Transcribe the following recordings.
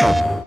Oh.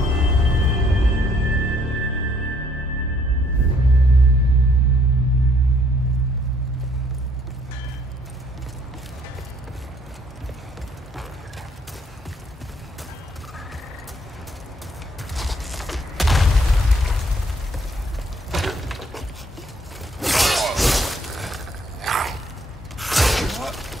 What?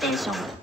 ステーション